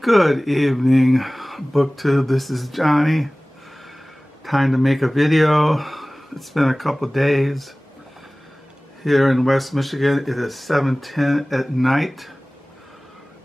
Good evening, BookTube. This is Jonny. Time to make a video. It's been a couple days here in West Michigan. It is 7.10 at night.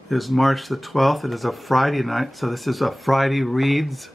It is March the 12th. It is a Friday night, so this is a Friday Reads.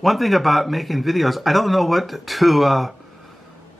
One thing about making videos, I don't know what to, uh,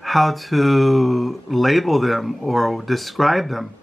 how to label them or describe them.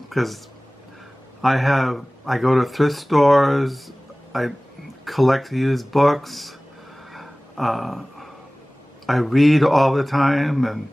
Because um, I have, I go to thrift stores, I collect used books, uh, I read all the time, and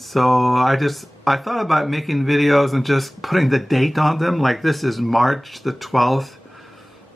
so I just, I thought about making videos and just putting the date on them, like this is March the 12th,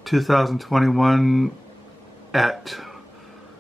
2021 at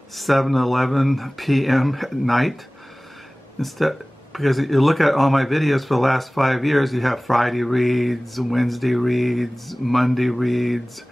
7:11 p.m. at night. Instead, because you look at all my videos for the last five years, you have Friday reads, Wednesday reads, Monday reads,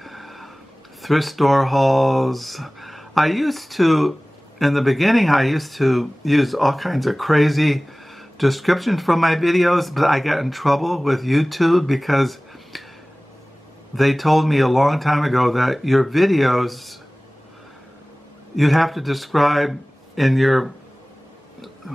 thrift store hauls. I used to, in the beginning, I used to use all kinds of crazy descriptions from my videos, but I got in trouble with YouTube because they told me a long time ago that your videos, you have to describe in your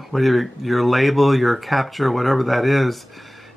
whether your label, your capture, whatever that is,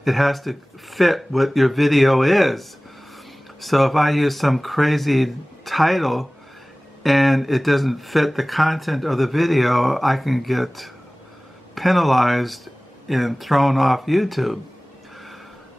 it has to fit what your video is. So if I use some crazy title and it doesn't fit the content of the video, I can get penalized and thrown off YouTube.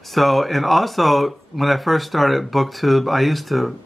So, and also when I first started BookTube, I used to,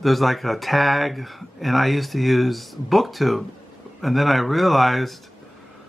there's like a tag and I used to use BookTube and then I realized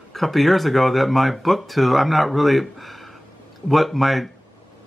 a couple years ago that my book booktube, I'm not really, what my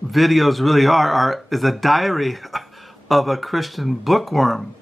videos really are, are is a diary of a Christian bookworm.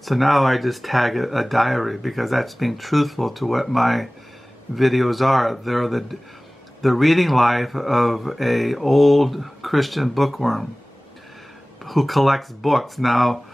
So now I just tag it a diary because that's being truthful to what my videos are. They're the the reading life of a old Christian bookworm who collects books. Now,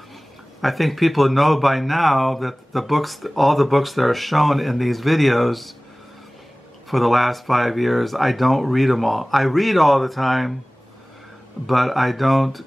I think people know by now that the books, all the books that are shown in these videos for the last five years, I don't read them all. I read all the time, but I don't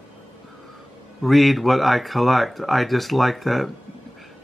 read what I collect. I just like that.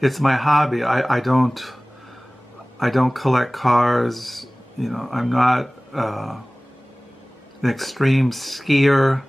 It's my hobby. I, I don't, I don't collect cars. You know, I'm not uh, an extreme skier.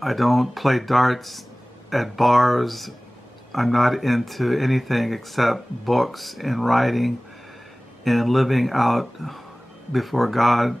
I don't play darts at bars. I'm not into anything except books and writing and living out before God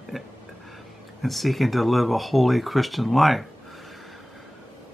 and seeking to live a holy Christian life.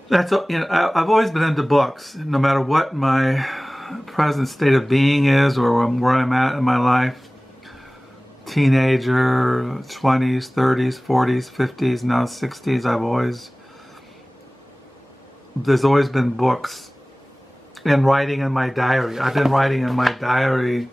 That's you know I've always been into books, no matter what my present state of being is or where I'm at in my life. Teenager, 20s, 30s, 40s, 50s, now 60s. I've always there's always been books and writing in my diary. I've been writing in my diary,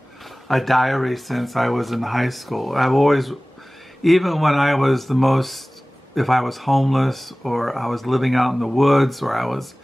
a diary since I was in high school. I've always, even when I was the most, if I was homeless or I was living out in the woods or I was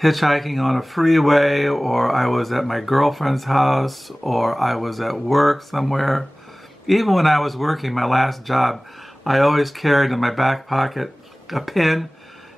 hitchhiking on a freeway or I was at my girlfriend's house or I was at work somewhere. Even when I was working my last job, I always carried in my back pocket a pen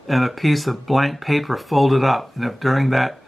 and a piece of blank paper folded up. And if during that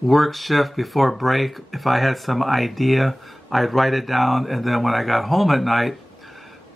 work shift before break, if I had some idea, I'd write it down. And then when I got home at night,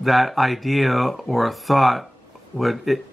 that idea or thought would, it,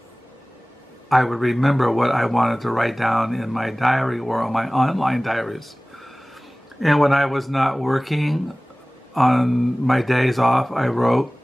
I would remember what I wanted to write down in my diary or on my online diaries. And when I was not working on my days off, I wrote.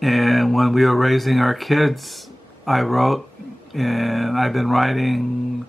And when we were raising our kids, I wrote, and I've been writing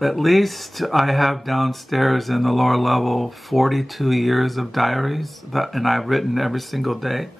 at least I have downstairs in the lower level 42 years of diaries that, and I've written every single day.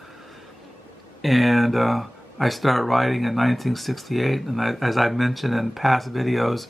And uh, I started writing in 1968, and I, as I mentioned in past videos,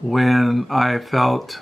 when I felt,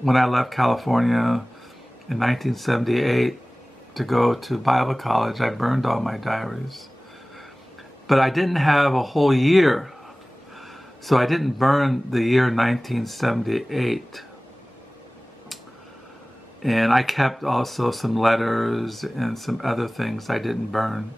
when I left California in 1978 to go to Bible college, I burned all my diaries. But I didn't have a whole year. So I didn't burn the year 1978. And I kept also some letters and some other things I didn't burn.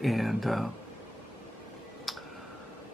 And uh,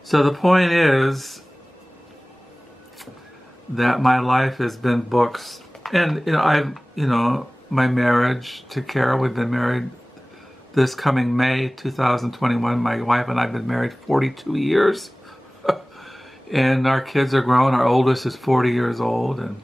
so the point is that my life has been books. And, you know, I've, you know, my marriage to Carol, we've been married this coming May 2021. My wife and I have been married 42 years. and our kids are grown. Our oldest is 40 years old. And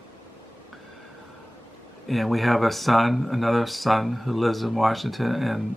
and we have a son, another son who lives in Washington, and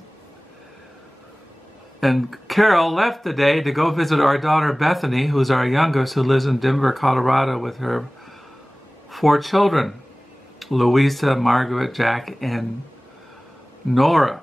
and Carol left the day to go visit our daughter Bethany, who's our youngest, who lives in Denver, Colorado, with her four children Louisa, Margaret, Jack, and Nora.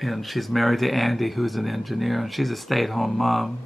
And she's married to Andy, who's an engineer, and she's a stay at home mom.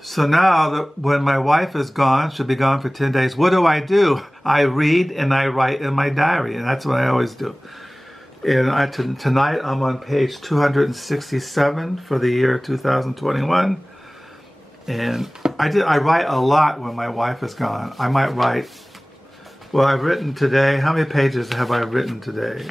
So now that when my wife is gone, she'll be gone for 10 days, what do I do? I read and I write in my diary, and that's what I always do. And I, tonight I'm on page 267 for the year 2021. And I did I write a lot when my wife is gone. I might write well I've written today. How many pages have I written today?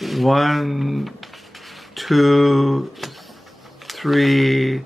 One, two, three,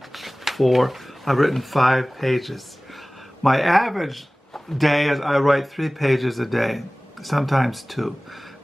four. I've written five pages. My average day is I write three pages a day, sometimes two.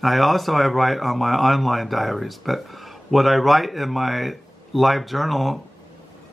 I also I write on my online diaries, but what I write in my live journal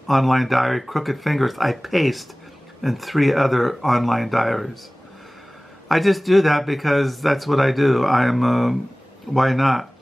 online diary, Crooked Fingers, I paste in three other online diaries. I just do that because that's what I do. I'm, um, why not?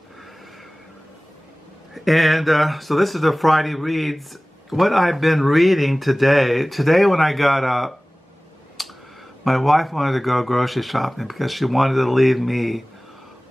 And uh, so this is the Friday Reads. What I've been reading today, today when I got up, my wife wanted to go grocery shopping because she wanted to leave me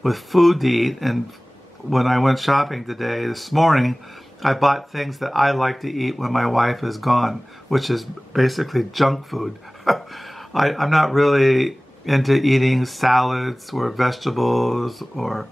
with food to eat. And when I went shopping today, this morning, I bought things that I like to eat when my wife is gone, which is basically junk food. I, I'm not really into eating salads or vegetables or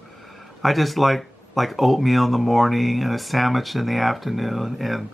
I just like like oatmeal in the morning and a sandwich in the afternoon and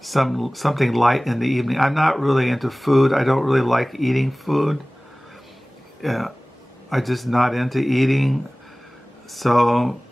some something light in the evening. I'm not really into food. I don't really like eating food. Uh, yeah, I'm just not into eating. So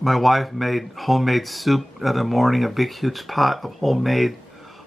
my wife made homemade soup at the morning, a big huge pot of homemade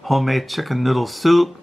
homemade chicken noodle soup.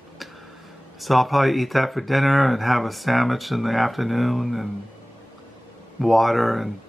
So I'll probably eat that for dinner and have a sandwich in the afternoon and water and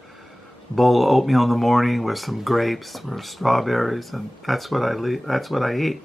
bowl of oatmeal in the morning with some grapes or strawberries, and that's what I that's what I eat.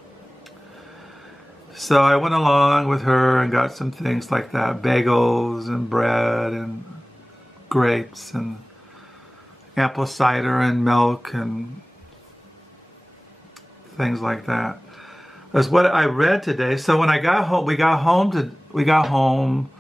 So I went along with her and got some things like that, bagels and bread and grapes and apple cider and milk and things like that. That's what I read today. So when I got home, we got home to we got home,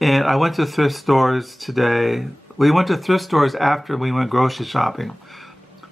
and I went to thrift stores today we went to thrift stores after we went grocery shopping.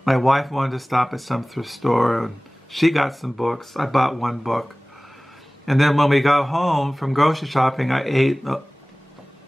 My wife wanted to stop at some thrift store and she got some books. I bought one book. And then when we got home from grocery shopping, I ate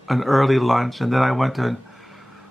an early lunch and then I went to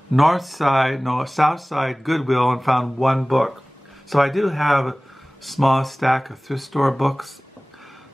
North Side, no, South Side Goodwill and found one book. So I do have a small stack of thrift store books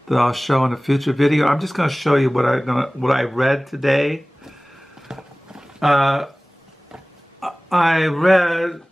that I'll show in a future video. I'm just going to show you what I what I read today. Uh, I read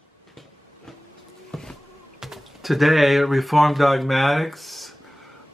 today Reformed Dogmatics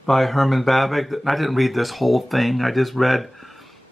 by Herman Bavinck. I didn't read this whole thing. I just read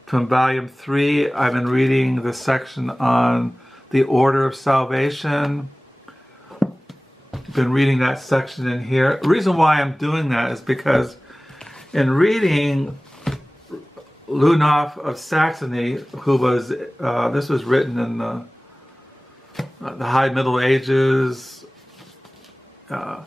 from volume three. I've been reading the section on the order of salvation. Been reading that section in here. The reason why I'm doing that is because in reading Ludolph of Saxony, who was, uh, this was written in the uh, the High Middle Ages. Uh,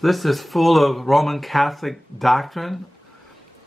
this is full of Roman Catholic doctrine,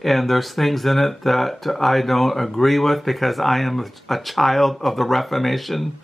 and there's things in it that I don't agree with because I am a child of the Reformation.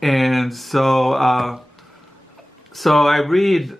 And so, uh, so I read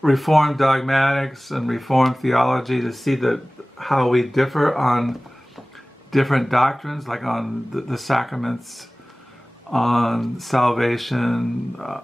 Reformed dogmatics and Reformed theology to see that how we differ on different doctrines, like on the, the sacraments on salvation, uh,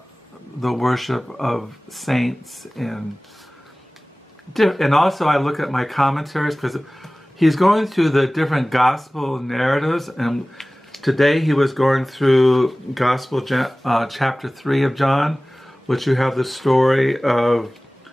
the worship of saints, and and also I look at my commentaries because he's going through the different gospel narratives, and today he was going through Gospel uh, chapter 3 of John, which you have the story of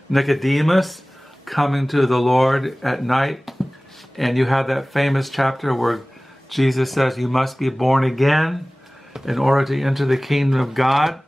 Nicodemus coming to the Lord at night, and you have that famous chapter where Jesus says, You must be born again in order to enter the kingdom of God.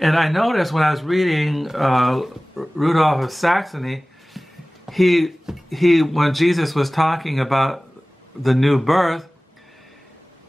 And I noticed when I was reading uh, Ludolph of Saxony, he he when Jesus was talking about the new birth,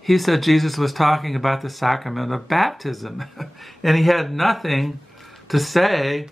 he said Jesus was talking about the sacrament of baptism, and he had nothing to say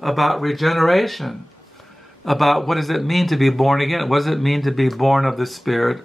about regeneration, about what does it mean to be born again? What does it mean to be born of the Spirit,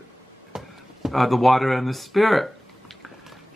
uh, the water and the Spirit?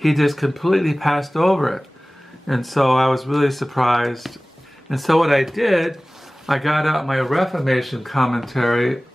He just completely passed over it, and so I was really surprised. And so what I did I got out my Reformation commentary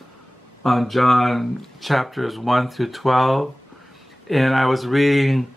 on John chapters 1 through 12, and I was reading.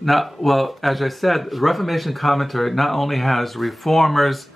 Not well, as I said, the Reformation commentary not only has reformers,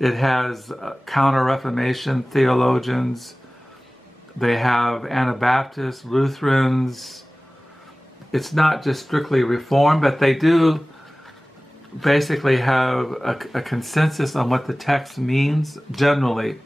it has uh, counter Reformation theologians. They have Anabaptists, Lutherans. It's not just strictly reform, but they do basically have a, a, consensus on what the text means generally.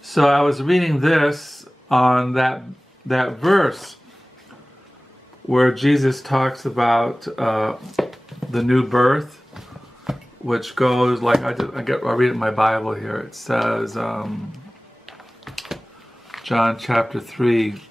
So I was reading this on that that verse where Jesus talks about uh, the new birth, which goes like I, I get I read it in my Bible here. It says um, John chapter three.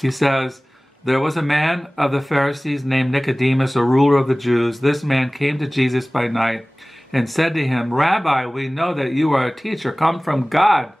He says there was a man of the Pharisees named Nicodemus, a ruler of the Jews. This man came to Jesus by night and said to him, Rabbi, we know that you are a teacher come from God,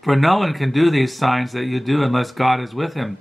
for no one can do these signs that you do unless God is with him.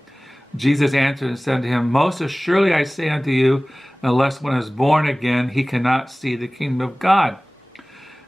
Jesus answered and said to him, Most assuredly I say unto you, unless one is born again, he cannot see the kingdom of God.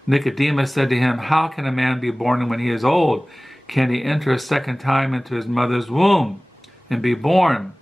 Nicodemus said to him, How can a man be born when he is old? Can he enter a second time into his mother's womb and be born?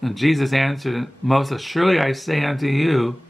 And Jesus answered, Most assuredly I say unto you,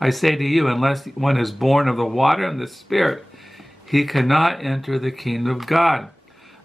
I say to you, unless one is born of the water and the Spirit, he cannot enter the kingdom of God.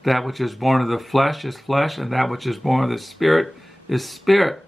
That which is born of the flesh is flesh, and that which is born of the Spirit is spirit.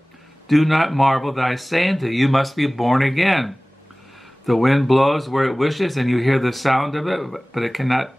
Do not marvel that I say unto you, you must be born again. The wind blows where it wishes, and you hear the sound of it, but it cannot,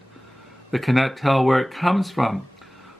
it cannot tell where it comes from.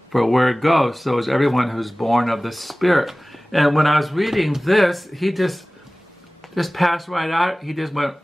For where it goes, so is everyone who's born of the Spirit. And when I was reading this, he just just passed right out. He just went,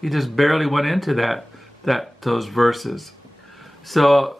he just barely went into that that those verses. So,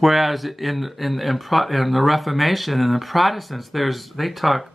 whereas in in in, Pro, in the Reformation and the Protestants, there's they talk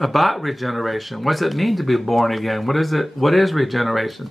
about regeneration. What does it mean to be born again? What is it? What is regeneration?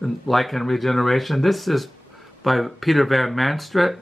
And like in regeneration, this is by Peter Van Mastricht.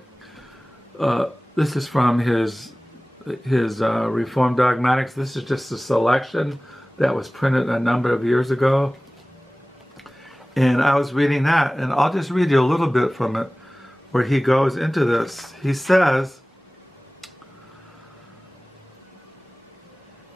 Uh, this is from his his uh, Reformed Dogmatics. This is just a selection that was printed a number of years ago. And I was reading that, and I'll just read you a little bit from it where he goes into this. He says,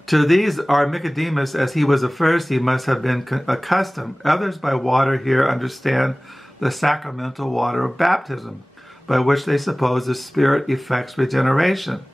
To these are Nicodemus, as he was a Pharisee, must have been accustomed. Others by water here understand the sacramental water of baptism, by which they suppose the Spirit effects regeneration.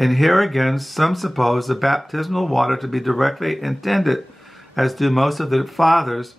And here again, some suppose the baptismal water to be directly intended, as do most of the fathers,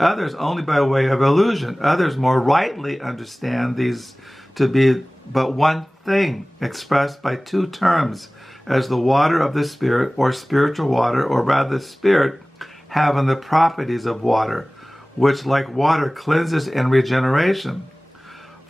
others only by way of allusion. Others more rightly understand these to be but one thing expressed by two terms, as the water of the Spirit, or spiritual water, or rather Spirit, having the properties of water, which like water cleanses and regeneration.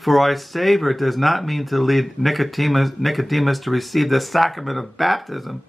For our Savior does not mean to lead Nicodemus, Nicodemus to receive the sacrament of baptism,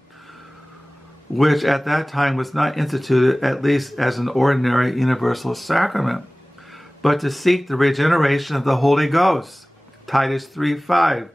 which at that time was not instituted at least as an ordinary universal sacrament, but to seek the regeneration of the Holy Ghost. Titus 3 5.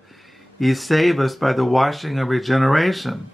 Ye save us by the washing of regeneration.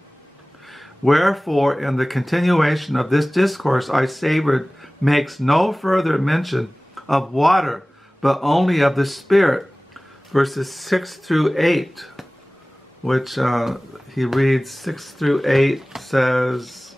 Wherefore, in the continuation of this discourse, our Savior makes no further mention of water but only of the Spirit. Verses 6 through 8, which uh, he reads 6 through 8 says,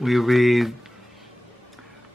we read,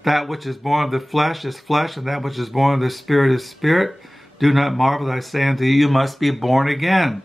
That which is born of the flesh is flesh, and that which is born of the Spirit is spirit. Do not marvel that I say unto you, you must be born again.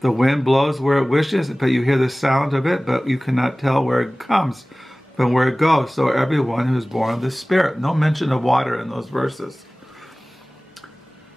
The wind blows where it wishes, but you hear the sound of it, but you cannot tell where it comes from where it goes. So everyone who is born of the Spirit. No mention of water in those verses.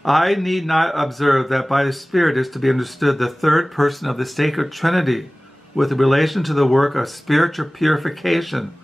I need not observe that by the Spirit is to be understood the third person of the sacred Trinity with relation to the work of spiritual purification,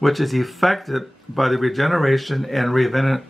which is effected by the regeneration and reven-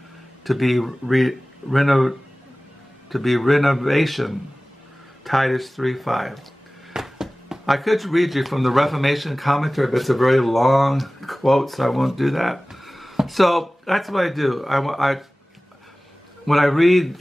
to be re- reno- to be renovation. Titus 3:5. I could read you from the Reformation commentary, but it's a very long quote, so I won't do that. So that's what I do. I, I when I read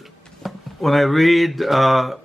when I read uh,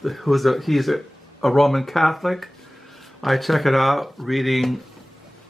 who's a he's a, a Roman Catholic. I check it out reading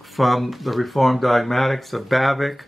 from the Reformed Dogmatics of Bavinck.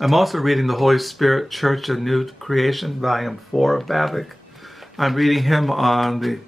I'm also reading the Holy Spirit Church and New Creation, Volume 4 of Bavinck. I'm reading him on the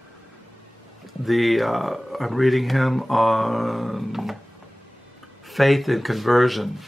the uh, I'm reading him on faith and conversion.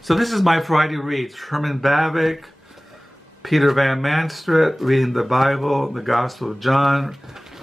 So this is my Friday reads. Herman Bavinck, Peter Van Mastricht, reading the Bible, the Gospel of John,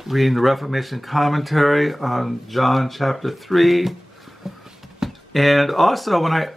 reading the Reformation commentary on John chapter 3. And also when I,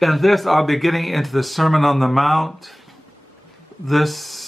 and this I'll be getting into the Sermon on the Mount this,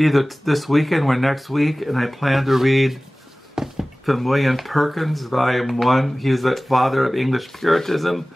either this weekend or next week, and I plan to read from William Perkins, Volume 1. He's the father of English Puritanism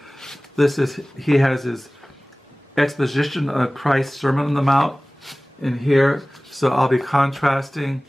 this is, he has his exposition of Christ's Sermon on the Mount in here. So I'll be contrasting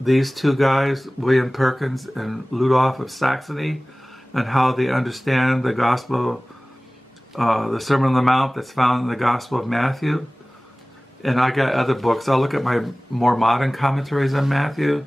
these two guys, William Perkins and Ludolph of Saxony, and how they understand the gospel, uh, the Sermon on the Mount that's found in the Gospel of Matthew. And I got other books. I'll look at my more modern commentaries on Matthew.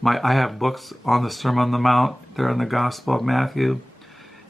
My I have books on the Sermon on the Mount. They're in the Gospel of Matthew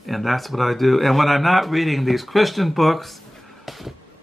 and that's what I do. And when I'm not reading these Christian books,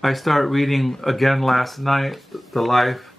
I start reading again last night the life,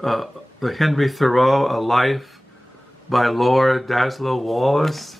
uh, the Henry Thoreau, A Life by Laura Dassow Wallace,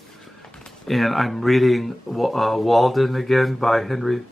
and I'm reading uh, Walden again by Henry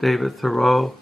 David Thoreau.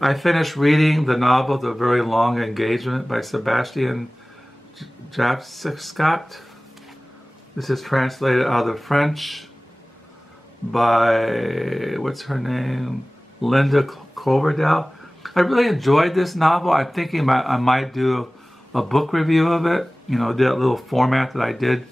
I finished reading the novel The Very Long Engagement by Sebastian Scott. This is translated out of French by what's her name, Linda Coverdale. I really enjoyed this novel. I'm thinking I might do a book review of it. You know, that little format that I did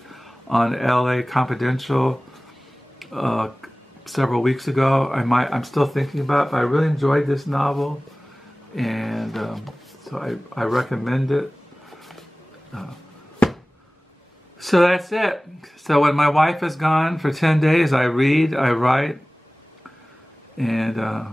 on LA Confidential uh, several weeks ago. I might. I'm still thinking about, it, but I really enjoyed this novel, and um, so I I recommend it. Uh, so that's it. So when my wife is gone for 10 days, I read, I write, and uh,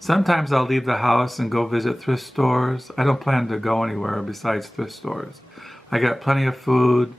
sometimes I'll leave the house and go visit thrift stores. I don't plan to go anywhere besides thrift stores. I got plenty of food.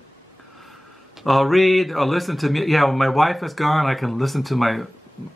I'll read, I'll listen to me. Yeah, when my wife is gone, I can listen to my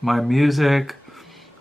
my music.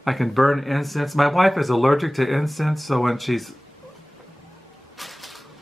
I can burn incense. My wife is allergic to incense, so when she's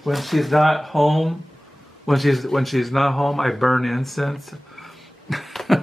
when she's not home, when she's when she's not home, I burn incense.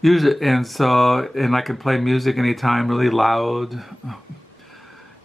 Use it, and so and I can play music anytime, really loud,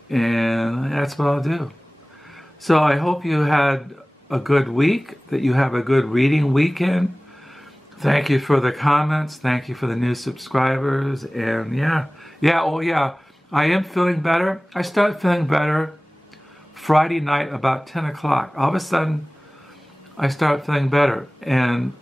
and that's what I'll do. So I hope you had a good week, that you have a good reading weekend. Thank you for the comments. Thank you for the new subscribers. And yeah, yeah, oh yeah, I am feeling better. I started feeling better Friday night about 10 o'clock. All of a sudden, I started feeling better. And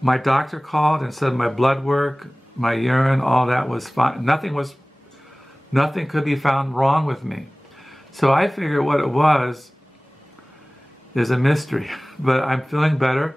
my doctor called and said my blood work, my urine, all that was fine. Nothing was, nothing could be found wrong with me. So I figured what it was is a mystery. But I'm feeling better.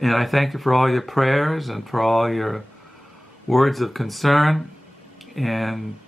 And I thank you for all your prayers and for all your words of concern. And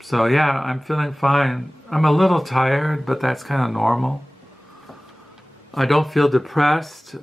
so yeah, I'm feeling fine. I'm a little tired, but that's kind of normal. I don't feel depressed.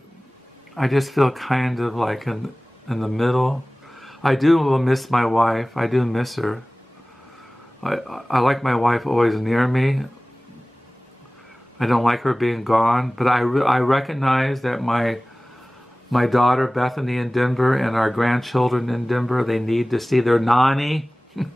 I just feel kind of like in, in the middle. I do miss my wife. I do miss her. I, I like my wife always near me. I don't like her being gone, but I, re I recognize that my my daughter Bethany in Denver and our grandchildren in Denver. They need to see their nanny.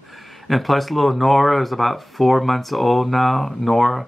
and plus little Nora is about four months old now, Nora.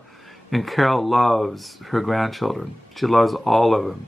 And Carol loves her grandchildren. She loves all of them.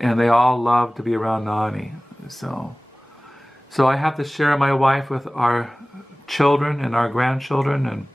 And they all love to be around Nani. So, so I have to share my wife with our children and our grandchildren and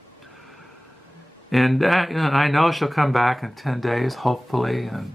and, uh, I know she'll come back in 10 days, hopefully. And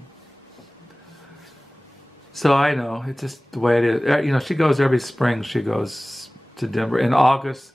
so I know it's just the way it is. Uh, you know, she goes every spring. She goes to Denver in August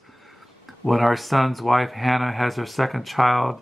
when our son's wife Hannah has her second child.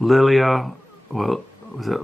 Lilia, well, was it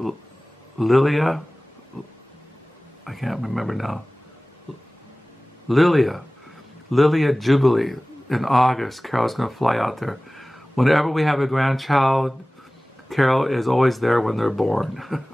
Lilia? I can't remember now. Lilia, Lilia Jubilee in August. Carol's going to fly out there. Whenever we have a grandchild, Carol is always there when they're born.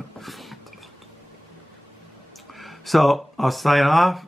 so I'll sign off.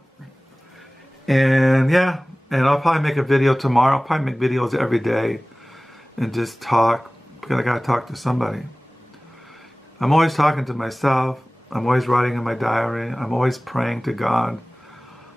And yeah, and I'll probably make a video tomorrow. I'll probably make videos every day and just talk because I got to talk to somebody. I'm always talking to myself. I'm always writing in my diary. I'm always praying to God.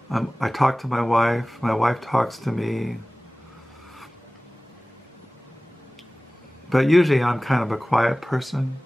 I'm, I talk to my wife. My wife talks to me. But usually I'm kind of a quiet person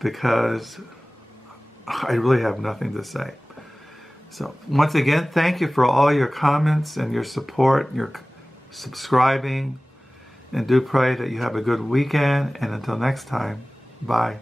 because I really have nothing to say. So once again, thank you for all your comments and your support, your subscribing, and do pray that you have a good weekend. And until next time, bye.